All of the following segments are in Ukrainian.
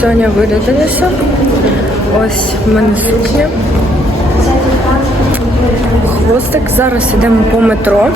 Сьогодні видатилися. Ось в мене сукня. Хвостик. Зараз йдемо по метро.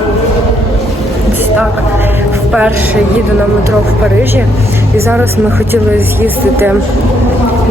Ось так. Вперше їду на метро в Парижі. І зараз ми хотіли з'їздити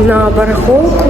на барахолку.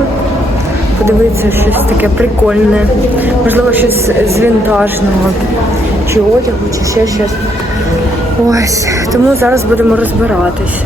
Подивитися щось таке прикольне. Можливо, щось з вінтажного. Чи одягу, чи ще щось. Ось. Тому зараз будемо розбиратися.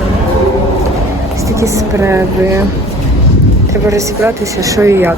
Такі справи. Треба розібратися, що і як.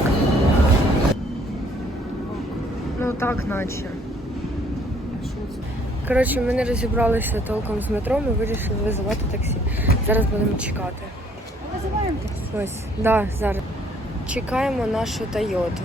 Ну так, наче. Коротше, ми не розібралися толком з метро, ми вирішили визивати таксі. Зараз будемо чекати. Визиваємо таксі. Ось, да, зараз. Чекаємо нашу Тойоту.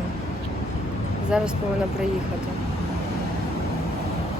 Зараз повинна приїхати.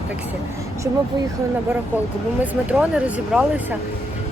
Таксі. Щоб ми поїхали на барахолку, бо ми з метро не розібралися,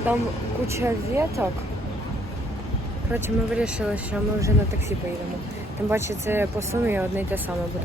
там куча веток. Коротше, ми вирішили, що ми вже на таксі поїдемо. Тим паче це по сумі одне й те саме буде.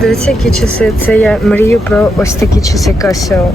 Дивіться, які часи. Це я мрію про ось такі часи Casio.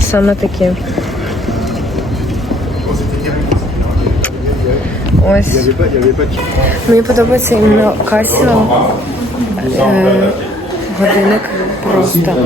Саме такі. Ось. Мені подобається іменно Касіо. Е, годинник просто.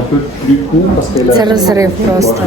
Це розрив просто.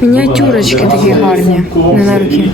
Мініатюрочки такі гарні на руки.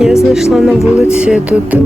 Я знайшла на вулиці тут е,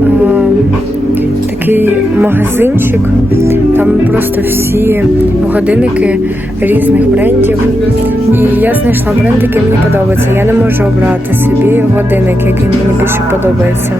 такий магазинчик. Там просто всі годинники різних брендів. І я знайшла бренд, який мені подобається. Я не можу обрати собі годинник, який мені більше подобається.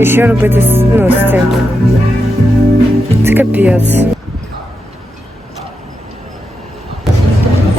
І що робити з, ну, з цим? Це капець.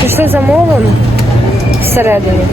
Пішли замовимо всередині.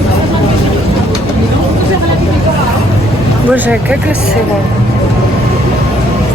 Боже, яке красиво.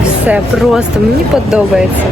Все просто, мені подобається.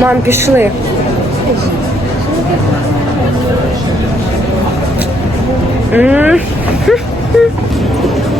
Мам, пішли.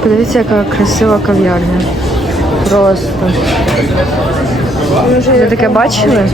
Подивіться, яка красива кав'ярня. Просто. Ви таке бачили?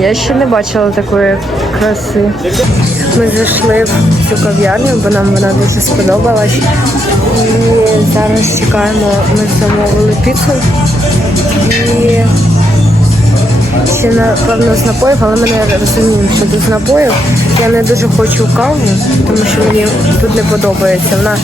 Я ще не бачила такої краси. Ми зайшли в цю кав'ярню, бо нам вона дуже сподобалась. І зараз чекаємо, ми замовили піцу. І ще напевно з напоїв, але ми не розуміємо, що тут з напоїв. Я не дуже хочу каву, тому що мені тут не подобається. Вона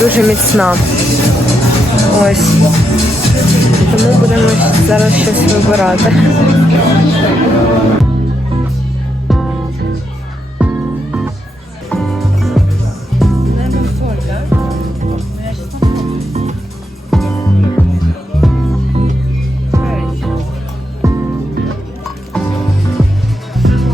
дуже міцна. Ось. Тому будемо зараз щось вибирати.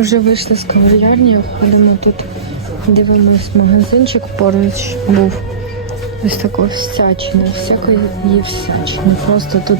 Вже вийшли з кавалярні, ходимо тут, дивимось магазинчик поруч був. Ось такого всячина, всякої є всячина. Просто тут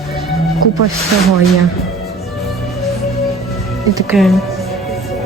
купа всього є. І таке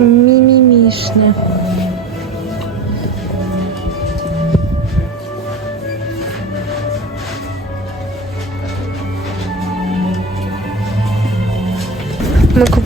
мімімішне.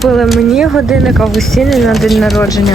Купили мені годинник Августіни на день народження.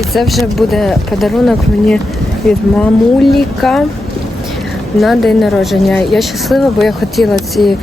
І це вже буде подарунок мені від мамуліка на день народження. Я щаслива, бо я хотіла ці,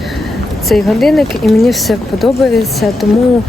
цей годинник і мені все подобається, тому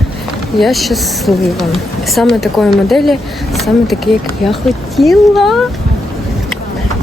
я щаслива. Саме такої моделі, саме такий, як я хотіла.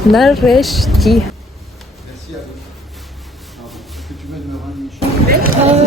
Нарешті.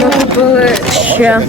Ми купили ще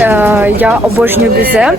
е, я обожнюю бізе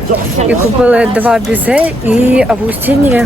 і купили два бізе і Августіні,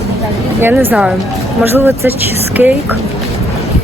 я не знаю, можливо це чизкейк,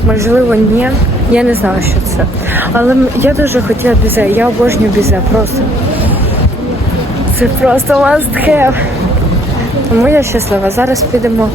можливо ні. Я не знаю, що це. Але я дуже хотіла бізе, я обожнюю бізе просто. Це просто must have. Тому я щаслива. Зараз підемо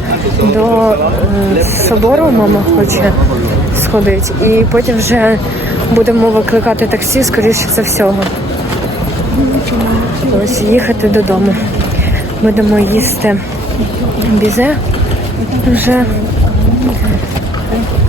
до е, собору, мама хоче сходити, і потім вже будемо викликати таксі, скоріше за всього. Ось їхати додому. Будемо їсти бізе вже.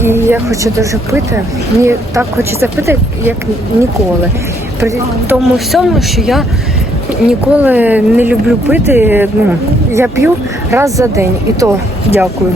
І я хочу дуже пити. Мені так хочеться пити, як ніколи. При тому всьому, що я ніколи не люблю пити. Ну, я п'ю раз за день, і то дякую.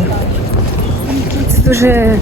Це дуже,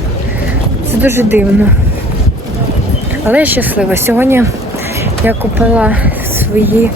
це дуже дивно. Але я щаслива. Сьогодні я купила свої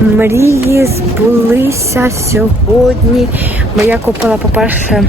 мрії, збулися сьогодні. Бо я купила, по-перше,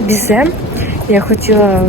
бізе. Я хотіла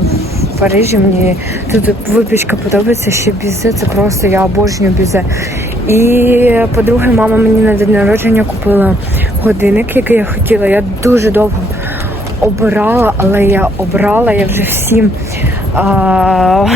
в Парижі, мені тут випічка подобається, ще бізе, це просто я обожнюю бізе. І по-друге, мама мені на день народження купила годинник, який я хотіла. Я дуже довго обирала, але я обрала, я вже всім а,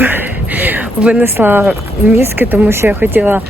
винесла мізки, тому що я хотіла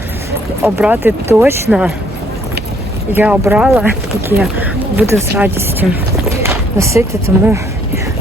обрати точно. Я обрала, який я буду з радістю носити, тому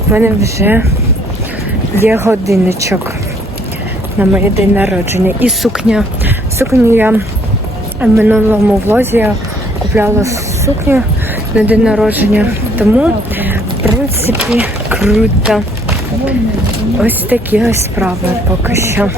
в мене вже є годинничок на моє день народження. І сукня. Сукню я в минулому влозі я купляла сукню на день народження. Тому, в принципі, круто. Ось такі ось справи поки що.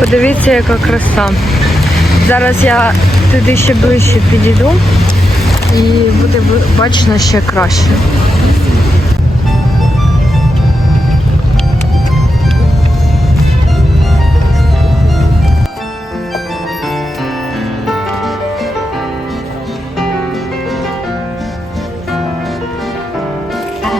Подивіться, яка краса. Зараз я туди ще ближче підійду і буде бачно ще краще.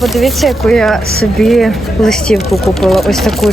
Подивіться, яку я собі листівку купила. Ось таку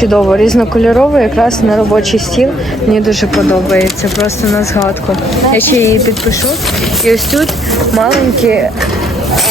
чудову, різнокольорову, якраз на робочий стіл. Мені дуже подобається, просто на згадку. Я ще її підпишу. І ось тут маленькі,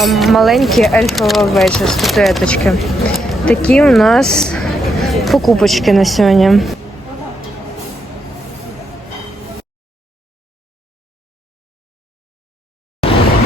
а, маленькі ельфова вежа, статуеточки. Такі у нас покупочки на сьогодні.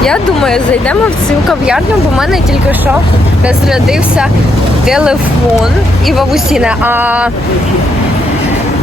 Я думаю, зайдемо в цю кав'ярню, бо в мене тільки що розрядився телефон і бабусіне, а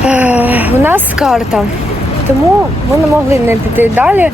е, у нас карта. Тому ми не могли не піти далі.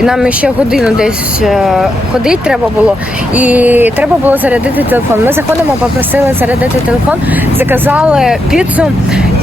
І нам ще годину десь е, ходити треба було. І треба було зарядити телефон. Ми заходимо, попросили зарядити телефон, заказали піцу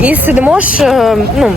і сидимо ж, е, ну,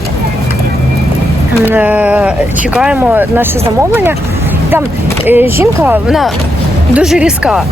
е, чекаємо наше замовлення. Там е, жінка, вона дуже різка.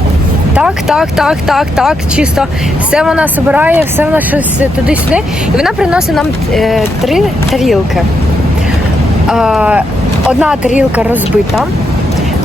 Так, так, так, так, так, чисто. Все вона збирає, все вона щось туди-сюди. І вона приносить нам е, три тарілки. Е, одна тарілка розбита,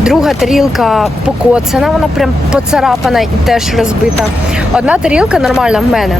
друга тарілка покоцана, вона прям поцарапана і теж розбита. Одна тарілка нормальна в мене.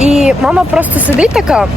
І мама просто сидить така.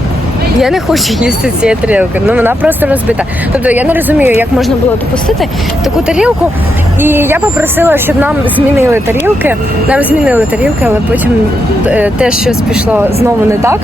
Я не хочу їсти цієї тарілки. Ну вона просто розбита. Тобто я не розумію, як можна було допустити таку тарілку. І я попросила, щоб нам змінили тарілки. Нам змінили тарілки, але потім е, теж щось пішло знову не так.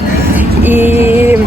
І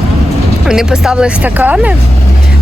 вони поставили стакани.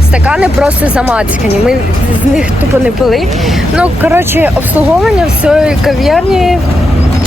Стакани просто замацькані. Ми з них тупо не пили. Ну коротше, обслуговування в цієї кав'ярні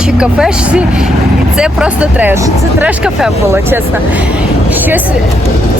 чи кафешці це просто треш. Це треш-кафе було, чесно. Щось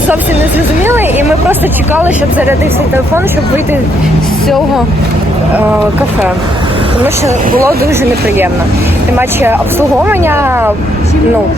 зовсім не зрозуміли, і ми просто чекали, щоб зарядився телефон, щоб вийти з цього е, кафе. Тому що було дуже неприємно. Тим обслуговування, ну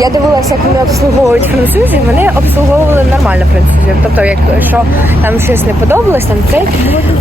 я дивилася, як вони обслуговують французів, вони обслуговували нормально французів. Тобто, якщо там щось не подобалось, там це.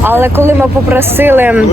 Але коли ми попросили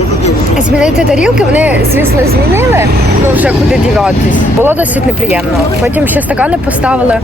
змінити тарілки, вони, звісно, змінили, ну вже куди діватись. Було досить неприємно. Потім ще стакани поставили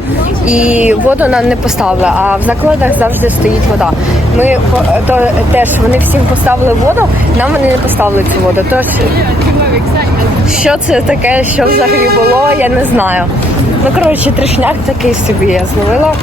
і воду нам не поставили, а в закладах завжди стоїть вода. Ми то теж вони всім поставили воду, нам вони не поставили цю воду. Тож що це таке, що взагалі було, я не знаю. Ну коротше, трешняк такий собі я зловила.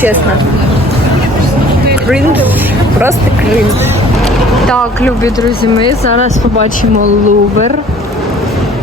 Чесно. Кринж. Просто кринж. Так, любі друзі, ми зараз побачимо Лувер.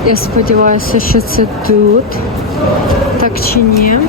Я сподіваюся, що це тут. Так чи ні?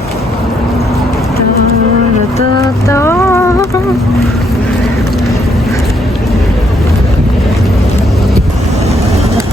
Та-та-та.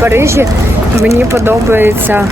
Парижі мені подобається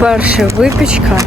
перше випічка,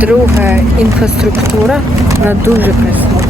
друге інфраструктура, вона дуже красива.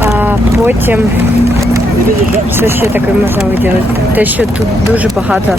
А потім що ще таке можна виділити? Те, що тут дуже багато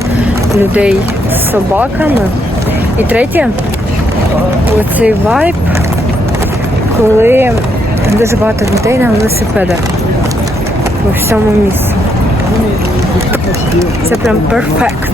людей з собаками. І третє, оцей вайб, коли дуже багато людей на велосипедах у всьому місці. Це прям перфект.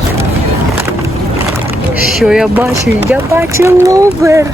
Що я бачу? Я бачу лувер.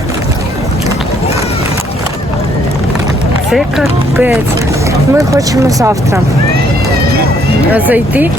Це капець. Ми хочемо завтра зайти.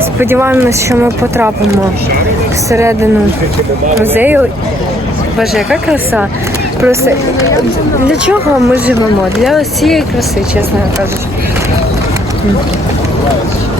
Сподіваємось, що ми потрапимо всередину музею. Боже, яка краса. Просто для чого ми живемо? Для цієї краси, чесно кажучи.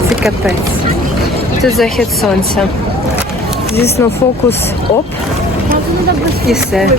Це капець. Тут захід сонця. Звісно, фокус оп. І все.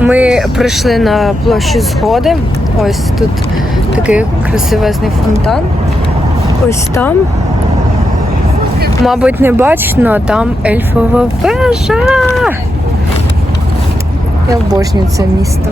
Ми прийшли на площу згоди. Ось тут такий красивезний фонтан. Ось там. Мабуть, не бачно, там ельфова вежа. Я обожнюю це місто.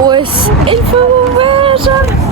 Ось ельфова.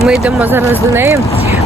Ми йдемо зараз до неї.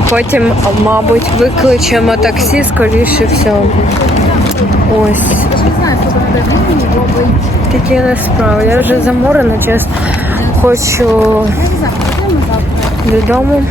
Потім, мабуть, викличемо таксі, скоріше всього. Ось. Такі не справи. Я вже заморена, чесно. Хочу додому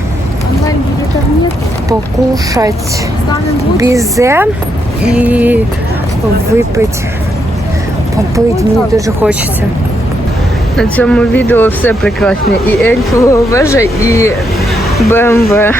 покушать бізе і випити, попити. Мені дуже хочеться. На цьому відео все прекрасне. І ельфова вежа, і БМВ.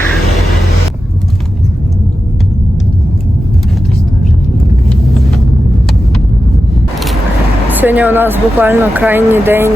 Сьогодні у нас буквально крайній день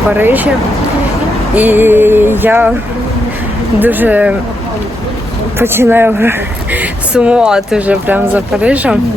в Парижі. І я дуже починаю сумувати вже прямо за Парижем.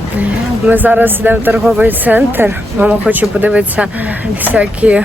Ми зараз йдемо в торговий центр. Мама хоче подивитися всякі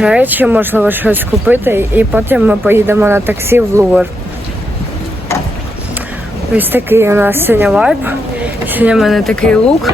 речі, можливо, щось купити, і потім ми поїдемо на таксі в Лувр. Ось такий у нас сьогодні вайб. Сьогодні в мене такий лук.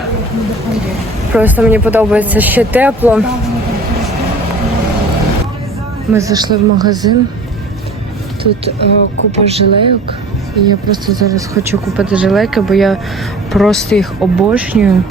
Просто мені подобається ще тепло. Ми зайшли в магазин. Тут е, купа жилейок. І я просто зараз хочу купити жилейки, бо я просто їх обожнюю.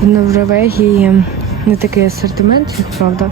В Норвегії не такий асортимент їх, правда.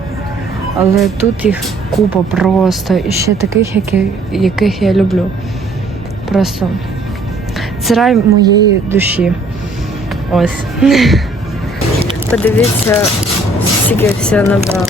Але тут їх купа просто. І ще таких, які, яких я люблю. Просто це рай моєї душі. Ось. Подивіться, скільки все набрала.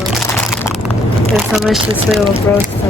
Я сама щаслива просто.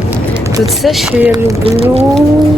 Тут все, що я люблю.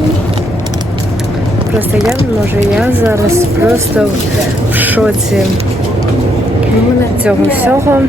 Просто я не можу, я зараз просто в шоці цього всього.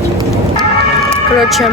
Коротше,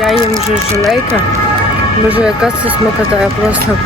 я їм вже жилейка. Боже, яка це смакота, я просто.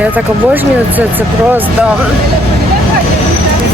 Я так обожнюю це, це просто.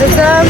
За це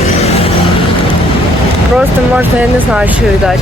просто можна, я не знаю, що віддати.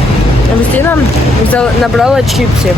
Взяла- набрала чіпсів.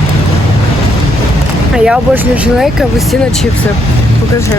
А я обожнюю жилейка, Вустіна чіпси. Покажи.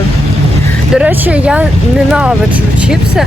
До речі, я ненавиджу чіпси,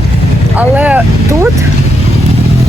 але тут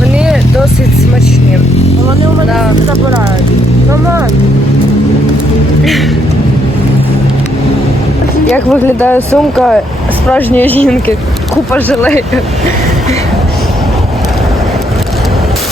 вони досить смачні. Вони у мене Да. забирають. Мама. Як виглядає сумка справжньої жінки? Купа жилейок.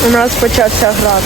У нас почався град.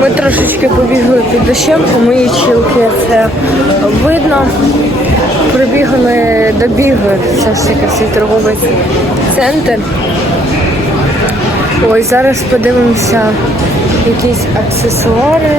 Ми трошечки побігли під дощем, по моїй чілки це видно. Прибігли, добігли все ж таки в торговий центр. Ось зараз подивимося якісь аксесуари,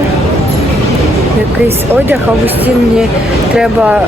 якийсь одяг, а в Устінні треба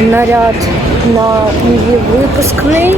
наряд на її випускний.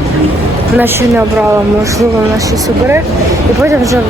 Вона ще не обрала, можливо, вона щось обере. І потім вже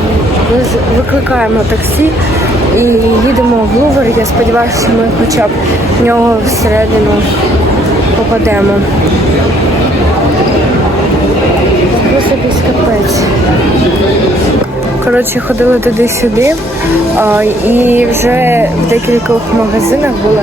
викликаємо таксі і їдемо в Лувр. Я сподіваюся, що ми хоча б в нього всередину попадемо. Просто якийсь капець. Коротше, ходили туди-сюди, і вже в декількох магазинах були.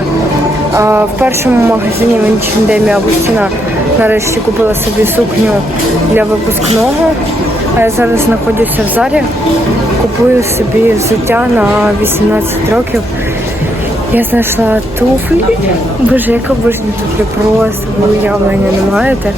А, в першому магазині в H&M Августіна нарешті купила собі сукню для випускного. А я зараз знаходжуся в Зарі. Купую собі взуття на 18 років. Я знайшла туфлі. Боже, як обожнюю туфлі, просто уявлення не маєте.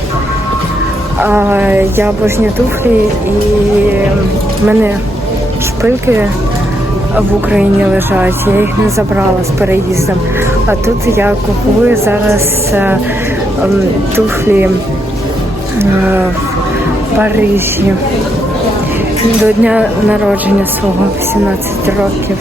А, я обожнюю туфлі і в мене шпильки в Україні лежать. Я їх не забрала з переїздом. А тут я купую зараз е, туфлі е, в Парижі до дня народження свого 18 років.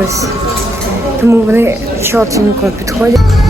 Ось. Тому вони чотенько підходять.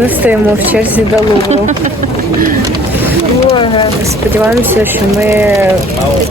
Ми стоїмо в черзі до Лувру. Сподіваємося, що ми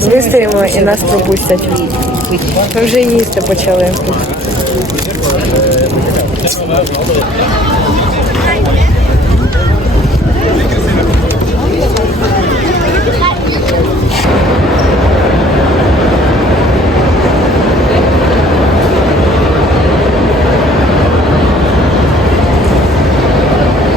вистоїмо і нас пропустять. Ми вже їсти почали.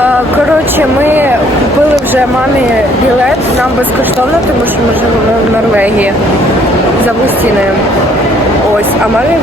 А, Коротше, ми купили вже мамі білет, нам безкоштовно, тому що ми живемо в Норвегії за Бустіною. Ось, а мамі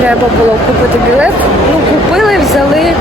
треба було купити білет. Ну, купили, взяли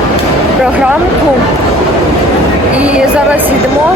програмку. І зараз йдемо.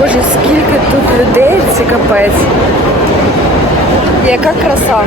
Боже, скільки тут людей, це капець. Яка краса.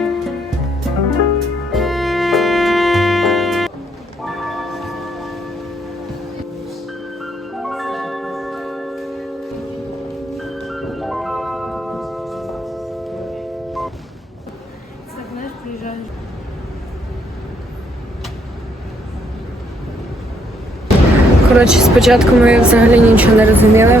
Коротше, спочатку ми взагалі нічого не розуміли.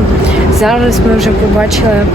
Зараз ми вже побачили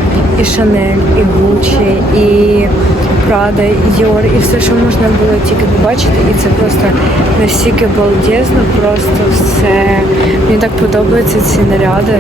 і Шанель, і Гуччі, і Прада, і Dior, і все, що можна було тільки побачити. І це просто настільки балдезно, просто все. Мені так подобаються ці наряди.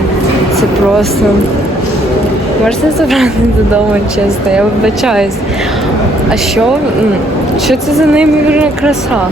Це просто. Можете забрати додому, чесно, я вибачаюсь. А що? Що це за неймовірна краса?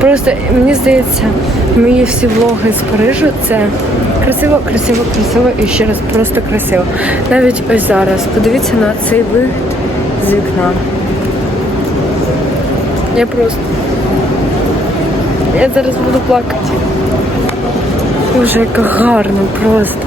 Просто мені здається, мої всі влоги з Парижу це красиво, красиво, красиво і ще раз просто красиво. Навіть ось зараз. Подивіться на цей вид з вікна. Я просто. Я зараз буду плакати. Боже, яка гарно просто.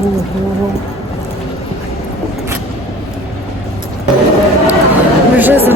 Ого.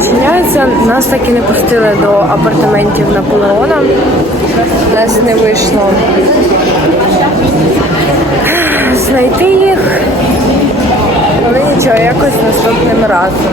Вже. Нас так і не пустили до апартаментів Наполеона. Нас не вийшло знайти їх. Але нічого, якось наступним разом.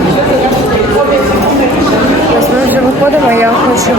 Ось ми вже виходимо, я хочу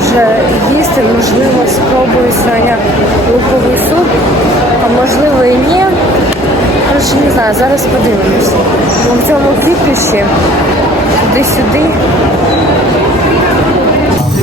вже їсти, можливо, спробую Саня луковий суп, а можливо і ні. Коротше, не знаю, зараз подивимось. В цьому кіпіші туди-сюди.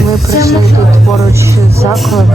Ми прийшли тут поруч з закладом.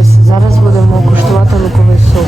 Ось зараз будемо куштувати луковий суп.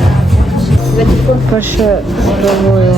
Перше спробую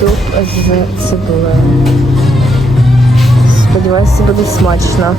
суп з цибулею. Сподіваюся, буде смачно.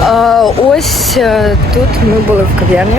А, ось е, тут ми були в кав'ярні.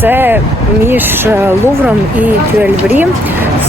Це між е, Лувром і Тюельврі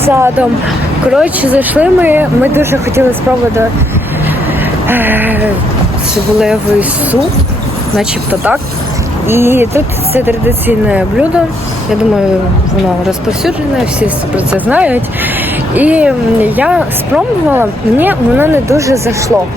садом. Коротше, зайшли ми. Ми дуже хотіли спробувати е, цибулевий суп, начебто так. І тут це традиційне блюдо. Я думаю, воно розповсюджене, всі про це знають. І я спробувала, мені воно не дуже зайшло.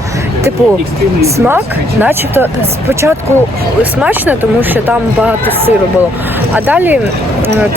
Типу, смак, начебто, спочатку смачно, тому що там багато сиру було. А далі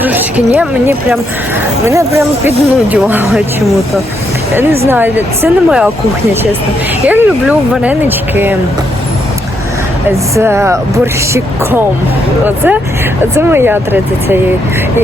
трошечки ні, мені прям мене прям піднудювало чому-то. Я не знаю, це не моя кухня, чесно. Я люблю варенички з борщиком. Оце, це моя традиція.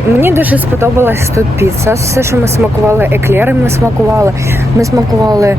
Мені дуже сподобалась тут піца. Все, що ми смакували, еклери ми смакували. Ми смакували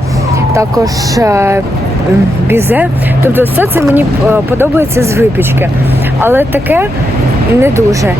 також е, бізе. Тобто все це мені е, подобається з випічки. Але таке не дуже. Е,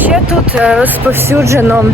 Ще тут е, розповсюджено.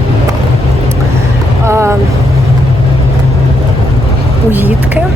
уїдки.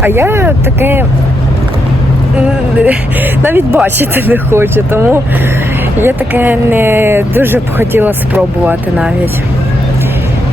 А я таке навіть бачити не хочу, тому я таке не дуже б хотіла спробувати навіть.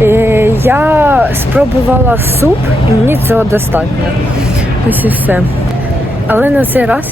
Е, Я спробувала суп, і мені цього достатньо. Ось і все. Але на цей раз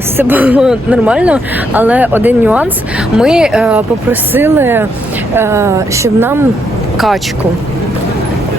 все було нормально, але один нюанс. Ми е, попросили, е, щоб нам качку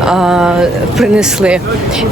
а, принесли.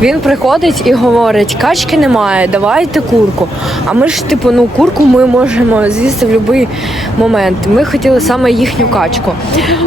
Він приходить і говорить, качки немає, давайте курку. А ми ж, типу, ну курку ми можемо з'їсти в будь-який момент. Ми хотіли саме їхню качку.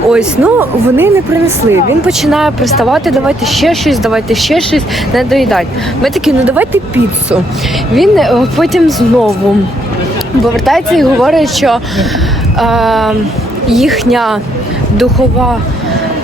Ось, ну вони не принесли. Він починає приставати, давайте ще щось, давайте ще щось, не доїдать. Ми такі, ну давайте піцу. Він е, потім знову повертається і говорить, що е, їхня духова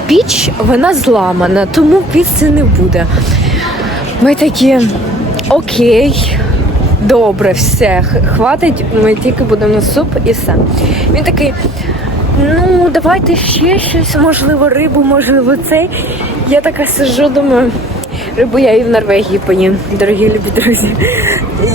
піч вона зламана, тому піци не буде. Ми такі окей. Добре, все, хватить, ми тільки будемо на суп і все. Він такий, ну давайте ще щось, можливо, рибу, можливо, цей. Я така сижу, думаю, рибу я і в Норвегії поїм, дорогі любі друзі.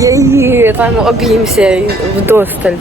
Я її там об'їмся вдосталь.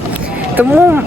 Тому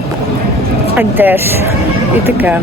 теж і таке.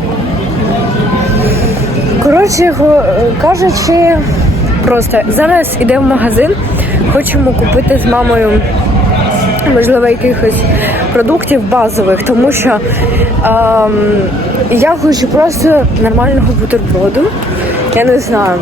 Коротше кажучи, просто зараз йдемо в магазин, хочемо купити з мамою, можливо, якихось продуктів базових, тому що ем, я хочу просто нормального бутерброду. Я не знаю.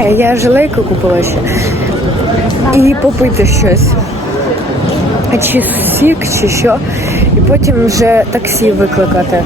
Е, Я желейку купила ще. І попити щось. Чи сік, чи що. І потім вже таксі викликати.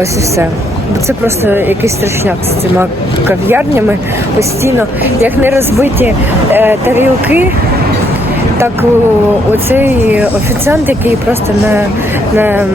Ось і все. Бо це просто якийсь страшняк з цими кав'ярнями постійно. Як не розбиті е, тарілки, так оцей офіціант, який просто не, не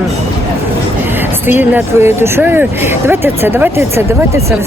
стоїть над твоєю душею. Давайте це, давайте це, давайте це.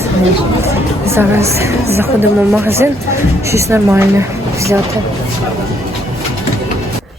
Зараз заходимо в магазин, щось нормальне взяти.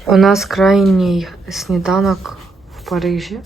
У нас крайній сніданок в Парижі.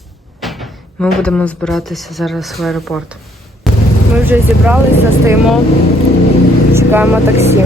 Ми будемо збиратися зараз в аеропорт. Ми вже зібралися, стоїмо, чекаємо таксі.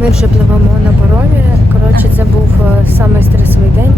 Ми вже пливемо на паромі. Коротше, це був е, самий стресовий день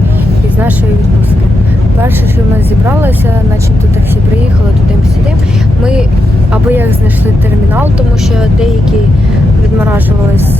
із нашої відпустки. Перше, що ми зібралися, начебто таксі приїхало туди-сюди. Ми або як знайшли термінал, тому що деякі відморажувались,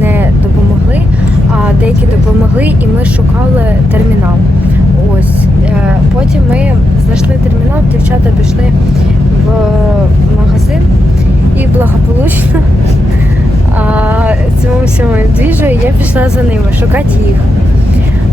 не допомогли, а деякі допомогли, і ми шукали термінал. Ось Е, потім ми знайшли термінал, дівчата пішли в магазин і благополучно цьому всьому двіжу я пішла за ними шукати їх.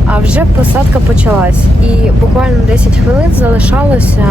А вже посадка почалась. І буквально 10 хвилин залишалося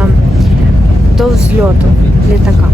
до взльоту літака.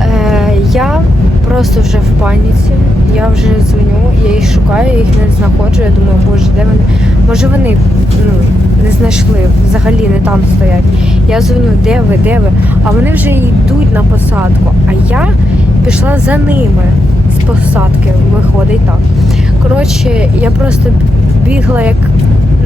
Е, я просто вже в паніці. Я вже дзвоню, я їх шукаю, їх не знаходжу. Я думаю, боже, де вони? Може вони ну, не знайшли, взагалі не там стоять. Я дзвоню, де ви, де ви? А вони вже йдуть на посадку. А я пішла за ними з посадки, виходить так. Коротше, я просто бігла як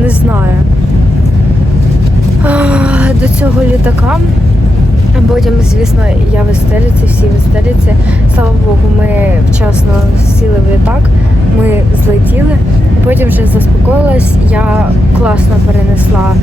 не знаю. До цього літака. Потім, звісно, я в істериці, всі в істериці. Слава Богу, ми вчасно сіли в літак, ми злетіли. Потім вже заспокоїлась. Я класно перенесла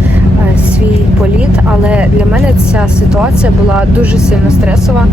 е, свій політ, але для мене ця ситуація була дуже сильно стресова.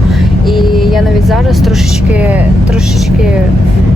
І я навіть зараз трошечки, трошечки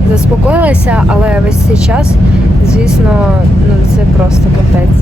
заспокоїлася, але весь цей час, звісно, ну це просто капець.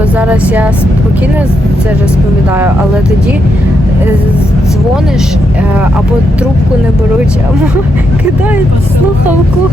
Типу, зараз я спокійно це розповідаю, але тоді е, дзвониш е, або трубку не беруть, або кидають слухавку.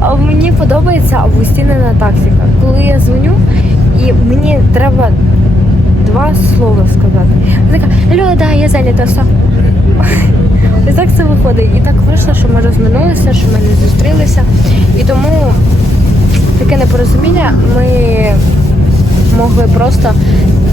А мені подобається Августінина тактика. Коли я дзвоню, і мені треба два слова сказати. Вона така, алло, да, я зайнята, все. І так це виходить. І так вийшло, що ми розминулися, що ми не зустрілися. І тому таке непорозуміння ми могли просто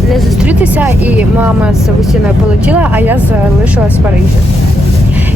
не зустрітися, і мама з Августіною полетіла, а я залишилась в Парижі.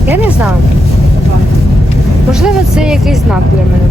Я не знаю. Можливо, це якийсь знак для мене.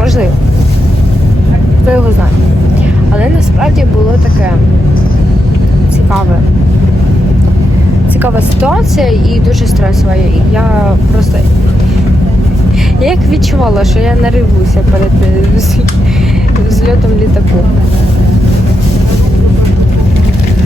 Можливо. Хто його знає. Але насправді було таке цікаве. Цікава ситуація і дуже стресова. Я просто. Я як відчувала, що я наривуся перед е, з- зльотом літаку.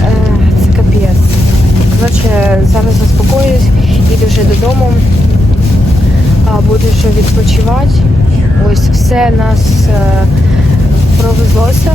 Е, Це капець. Коротше, зараз заспокоюсь, їду вже додому, буду вже відпочивати. Ось все нас е, провезлося.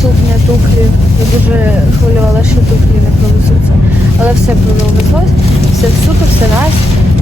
Сукня, туфлі. Я дуже хвилювала, що туфлі не провезуться. Але все провезлось, все супер, все нас.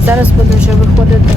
Зараз буду вже виходити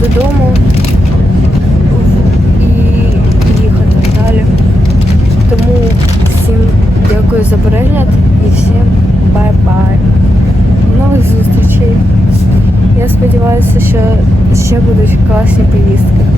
додому і їхати далі. Тому дякую за перегляд і всім бай-бай. Нових зустрічей. Я сподіваюся, що ще будуть класні поїздки.